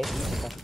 Hey, okay.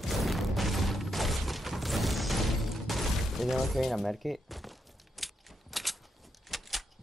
Is anyone carrying a medkit?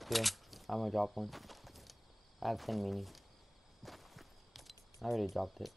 Here, I'm gonna drop one. I have 10 minis. I already dropped it.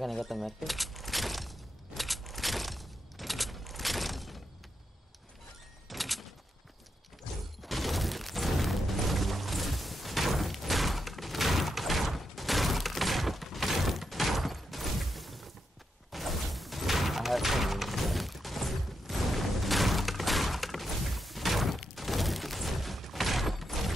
Not gonna get the medkit?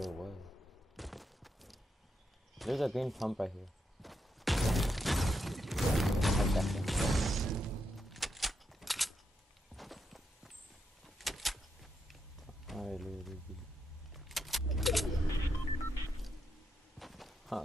There was. There's a green pump right here.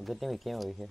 Good thing we came over here.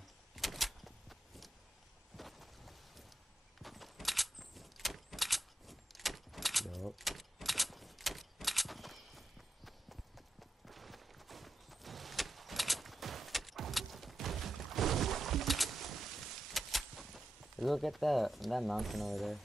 Look at that that mountain over there.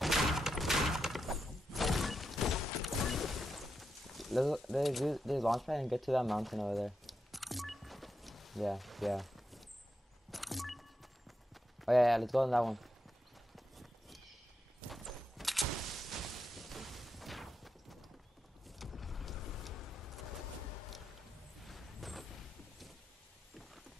Look, there's there's launch pad and get to that mountain over there. Yeah, yeah. Oh yeah, yeah. Let's go on that one.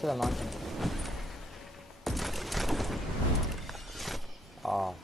To the mountain. Oh.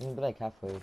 Be like halfway.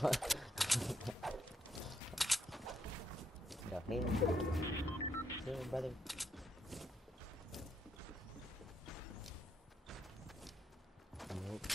The hell? Yeah, brother. Nope.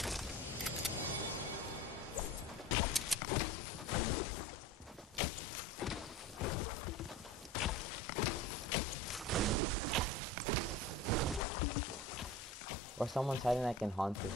Or someone's hiding like in haunted.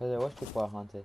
Because I was people are haunted.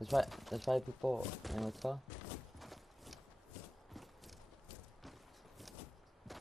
That's why, that's why people in hotel.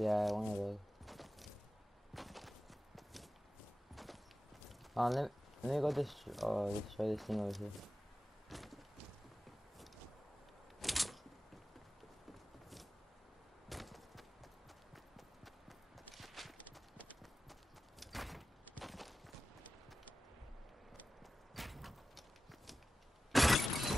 Yeah, one of those. Oh, let, me, let me go destroy, oh, destroy this thing over here.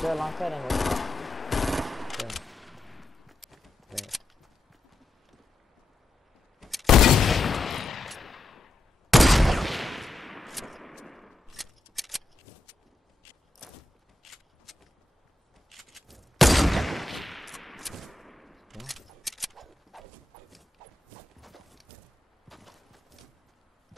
Yeah. Yeah.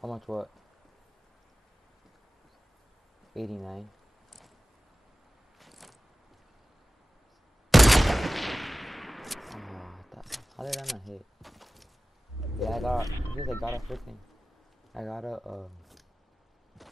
How much what? 89. Ah, that, how did I not hit? Yeah, I got, because I got a freaking, I got a, um,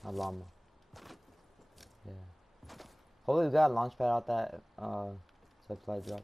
a llama. Yeah. Hopefully we got a launch pad out that, uh, supply drop.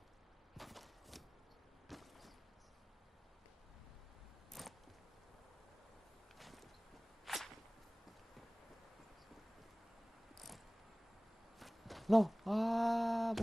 No! Ah. I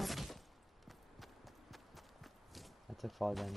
took fall damage.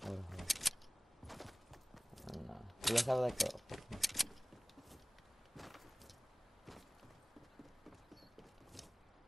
What the hell? Guys have like a...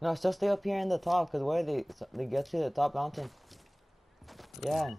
No, still stay up here in the top, cause where they they get to the top mountain. Yeah.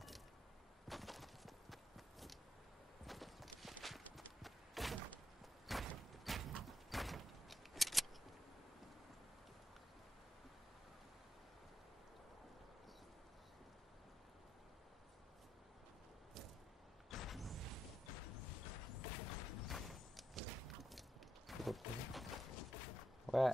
Where?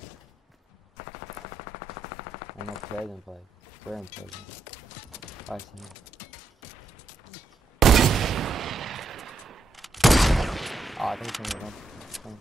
I'm not pleasant. I see. Oh, I think he's gonna run.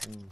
Mm.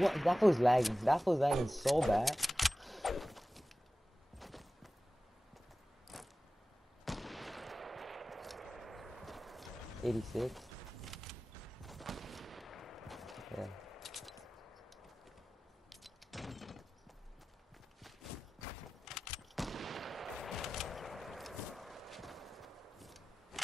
What? That was lagging. That was lagging so bad. Eighty-six. Yeah.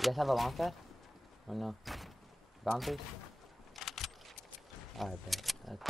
You guys have a launch pad? Or no? Bouncers? Alright, bet. That's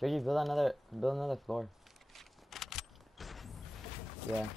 Sergi, build another, build another floor. Yeah.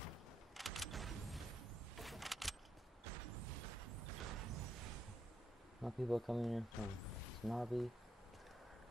People coming in from Snobby.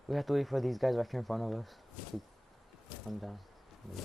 We have to wait for these guys right here in front of us to come down. Yeah.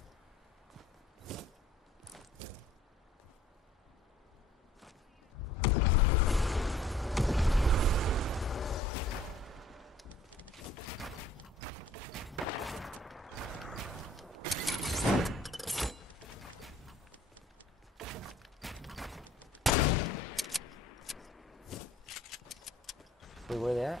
Wait, where they at?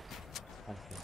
I see.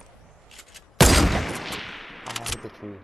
Oh, I hit the tree.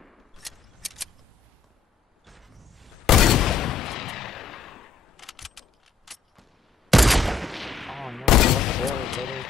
Oh no, what the brother?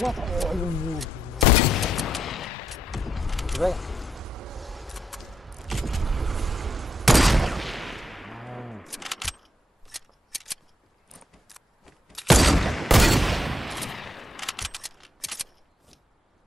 What? Oh, Right.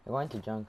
They're going to junk.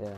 Yeah.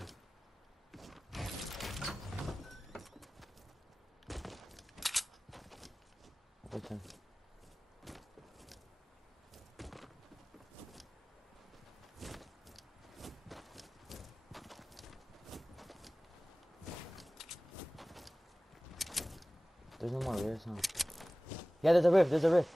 There's no more rifts, huh? Yeah, there's a rift, there's a rift.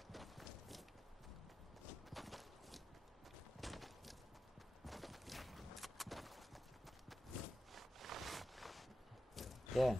Yeah.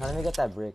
Now let me get that brick.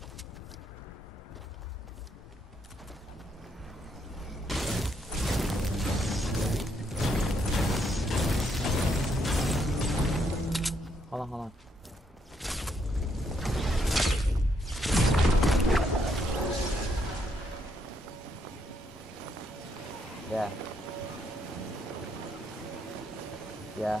Yeah.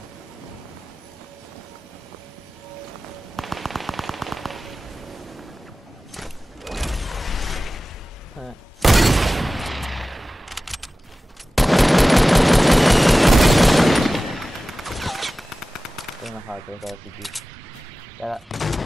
Don't know how to get RPG. That-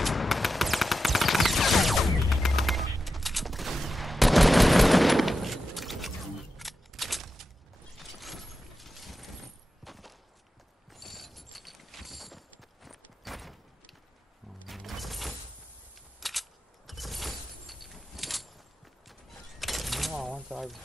No, I want to.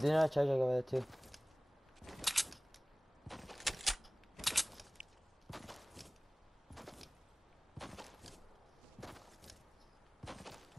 Didn't I charge over there too?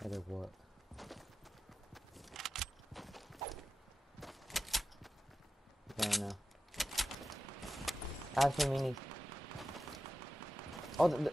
I what? I don't know. I have minis. Oh, the, the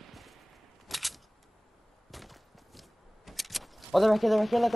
Oh, they're right here, they're right here, look,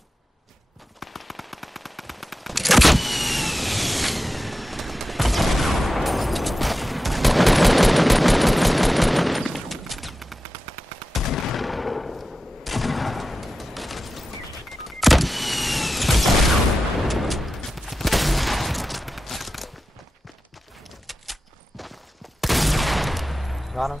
Got him.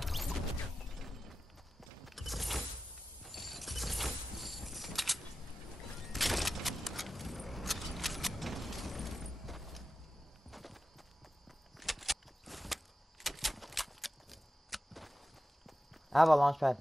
I have a launch pad.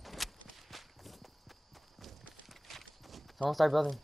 Someone start building.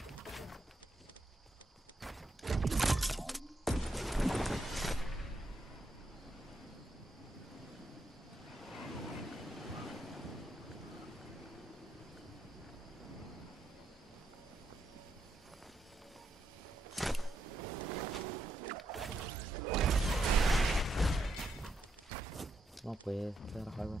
No puede, te da algo.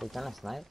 ¿They trying to snipe?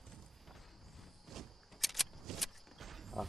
Oh.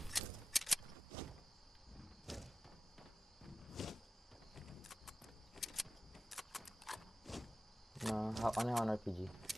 No, I only have an RPG.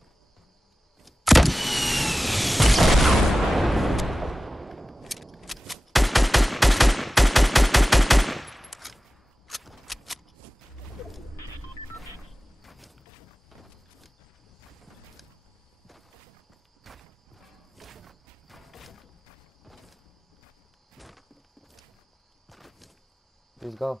Please go.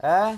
Eh?